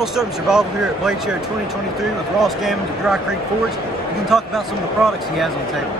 Subtle Serpent Survival here at Blade Show 2023 with Ross Gammons of Dry Creek Forge. We can talk about some of the products he has on the table.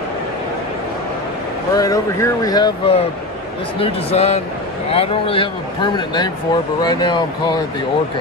All right, over here we have uh, this new design. I don't really have a permanent name for it, but right now I'm calling it the Orca.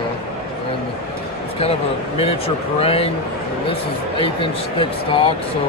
And it's kind of a miniature parang. And this is eighth inch thick stock, so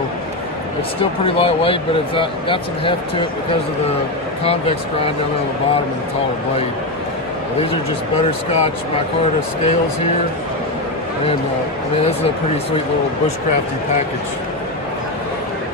it's still pretty lightweight, but it's got some heft to it because of the convex grind down on the bottom and the taller blade. These are just butterscotch micarta scales here. And uh, I mean, this is a pretty sweet little bushcrafty package.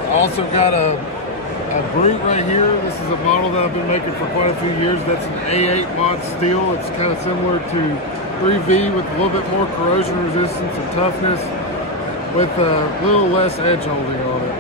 Also got a, a brute right here. This is a model that I've been making for quite a few years. That's an A8 mod steel. It's kind of similar to 3V with a little bit more corrosion resistance and toughness with a little less edge holding on it.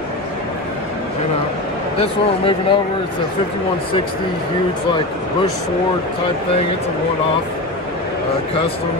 And uh, this one we're moving over, it's a 5160, huge like bush sword type thing. It's a one-off uh, custom.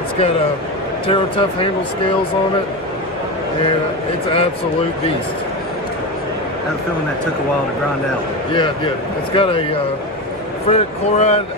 It's got a TeroTuf handle scales on it, and it's an absolute beast. I have a feeling that took a while to grind out. Yeah, it did. It's got a uh, ferric chloride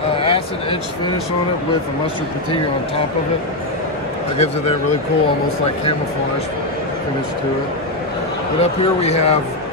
uh, acid edge finish on it with a mustard patina on top of it. That gives it that really cool, almost like camouflage finish to it. But up here we have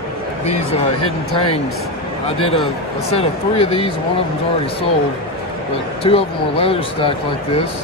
these uh, hidden tangs. I did a, a, set of three of these, one of them's already sold, but two of them were leather stacked like this.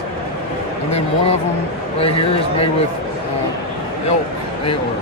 And then one of them right here is made with uh, elk antler.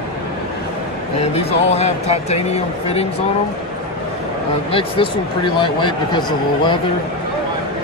And these all have titanium fittings on them. Uh, it makes this one pretty lightweight because of the leather,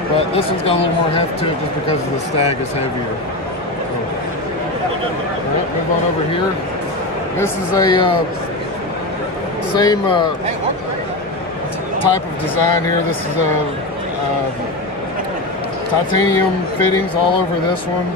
but this one's got a little more heft to it just because the stag is heavier. So, move on over here. This is a uh, same uh, type of design here. This is a uh, titanium fittings all over this one.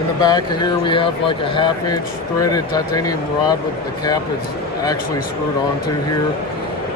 In the back of here we have like a half inch threaded titanium rod with the cap is actually screwed onto here.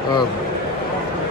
Um,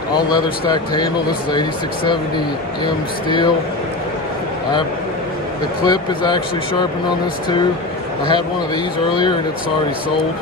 all leather stacked handle. This is 8670M steel. Have, the clip is actually sharpened on this too. I had one of these earlier and it's already sold.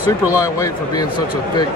Super lightweight for being such a thick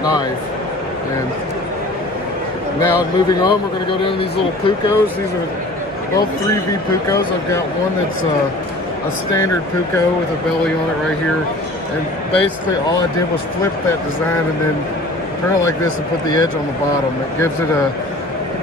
knife. And now moving on, we're gonna go down to these little Puukos. These are both 3V Puukos. I've got one that's uh, a standard Puuko with a belly on it right here. And basically all I did was flip that design and then turn it like this and put the edge on the bottom. It gives it a,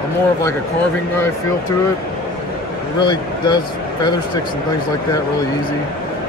a more of like a carving knife feel to it. It really does feather sticks and things like that really easy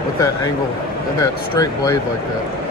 with that angle and that straight blade like that.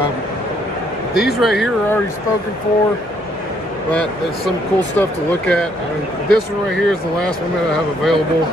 Um, these right here are already spoken for, but there's some cool stuff to look at. And this one right here is the last one that I have available.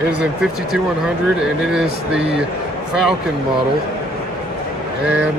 It is in 52100 and it is the Falcon model. And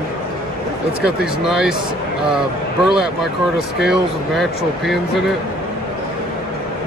it's got these nice uh, burlap micarta scales with natural pins in it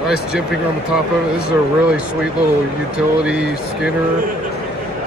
nice jimping on the top of it. This is a really sweet little utility Skinner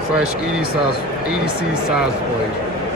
slash ED size, EDC size blade.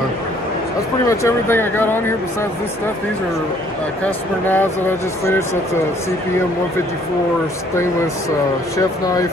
Uh, that's pretty much everything I got on here besides this stuff. These are uh, customer knives that I just finished. That's a CPM 154 stainless uh, chef knife.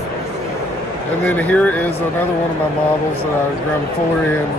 And then here is another one of my models that I grabbed a Fuller in.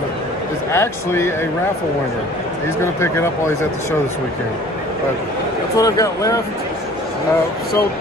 Is actually a raffle winner. He's going to pick it up while he's at the show this weekend. But that's what I've got left. Uh, sold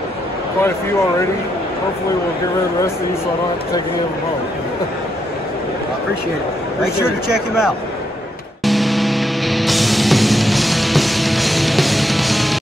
quite a few already. Hopefully we'll get rid of the rest of these so I don't have to take any of them home. I appreciate it. Make sure to check him out.